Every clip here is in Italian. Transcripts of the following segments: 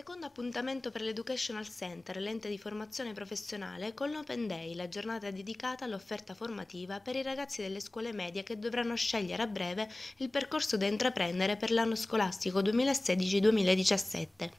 Secondo appuntamento per l'Educational Center, l'ente di formazione professionale, con l'Open Day, la giornata dedicata all'offerta formativa per i ragazzi delle scuole medie che dovranno scegliere a breve il percorso da intraprendere per l'anno scolastico 2016-2017.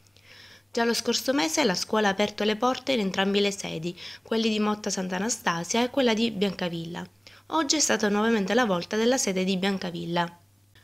Già lo scorso mese la scuola ha aperto le porte in entrambi le sedi, quelli di Motta Sant'Anastasia e quella di Biancavilla. Oggi è stata nuovamente la volta della sede di Biancavilla.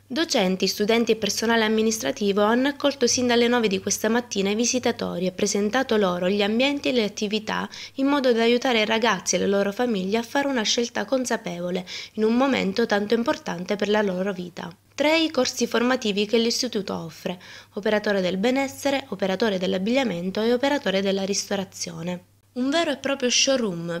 Docenti, studenti e personale amministrativo hanno accolto sin dalle 9 di questa mattina i visitatori e presentato loro gli ambienti e le attività in modo da aiutare i ragazzi e le loro famiglie a fare una scelta consapevole in un momento tanto importante per la loro vita. Tre i corsi formativi che l'istituto offre, operatore del benessere, operatore dell'abbigliamento e operatore della ristorazione. Un vero e proprio showroom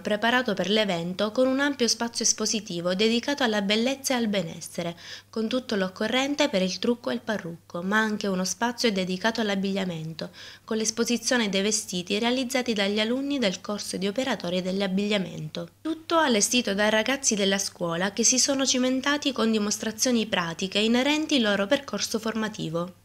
preparato per l'evento con un ampio spazio espositivo dedicato alla bellezza e al benessere, con tutto l'occorrente per il trucco e il parrucco, ma anche uno spazio dedicato all'abbigliamento, con l'esposizione dei vestiti realizzati dagli alunni del corso di operatori dell'abbigliamento. Tutto allestito dai ragazzi della scuola che si sono cimentati con dimostrazioni pratiche inerenti al loro percorso formativo.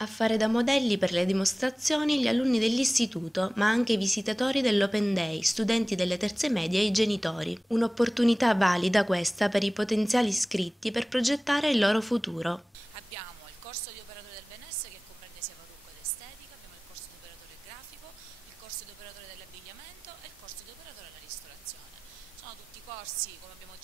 A fare da modelli per le dimostrazioni gli alunni dell'istituto, ma anche i visitatori dell'Open Day, studenti delle terze medie e i genitori. Un'opportunità valida questa per i potenziali iscritti per progettare il loro futuro. Abbiamo il corso di operatore del benessere che comprende sia parrucco ed estetica, abbiamo il corso di operatore grafico, il corso di operatore dell'abbigliamento e il corso di operatore della ristorazione. Sono tutti corsi, come abbiamo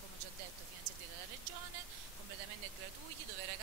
come già detto, finanziati dalla Regione, completamente gratuiti, dove i ragazzi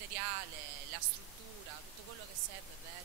materiale, la struttura, tutto quello che serve per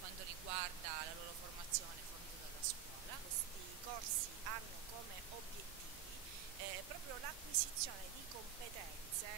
quanto riguarda la loro formazione fornita dalla scuola. Questi corsi hanno come obiettivi eh, proprio l'acquisizione di competenze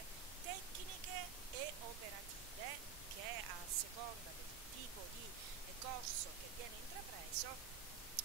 tecniche e operative che a seconda del tipo di eh, corso che viene intrapreso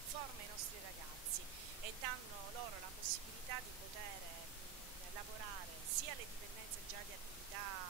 forma i nostri ragazzi e danno loro la possibilità di poter mh, lavorare sia alle dipendenze già di attività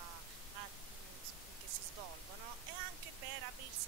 che si svolgono e anche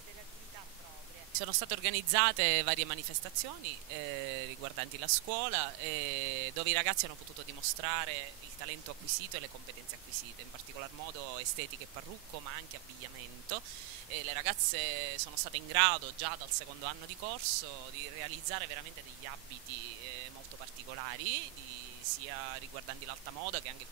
per aprirsi delle attività proprie. Sono state organizzate varie manifestazioni eh, riguardanti la scuola eh, dove i ragazzi hanno potuto dimostrare il talento acquisito e le competenze acquisite, in particolar modo estetica e parrucco ma anche abbigliamento. Eh, le ragazze sono state in grado già dal secondo anno di corso di realizzare veramente degli abiti eh, molto particolari, di, sia riguardanti l'alta moda che anche il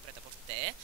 prêt-à-porter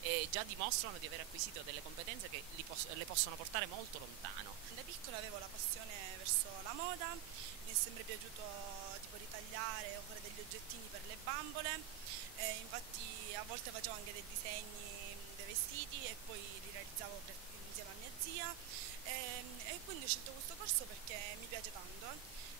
e già dimostrano di aver acquisito delle competenze che pos le possono portare molto lontano. Da piccola avevo la passione verso la moda, mi è sempre piaciuto tipo ritagliare o fare degli oggettini per le bambole, e infatti a volte facevo anche dei disegni dei vestiti e poi li realizzavo per, insieme a mia zia e, ehm, e, quindi ho scelto questo corso perché mi piace tanto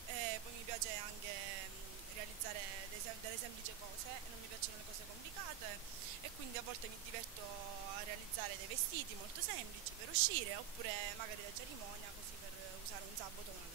e poi mi piace anche realizzare delle semplici cose e non mi piacciono le cose complicate quindi a volte mi diverto a realizzare dei vestiti molto semplici per uscire oppure magari da cerimonia così per usare un sabato o una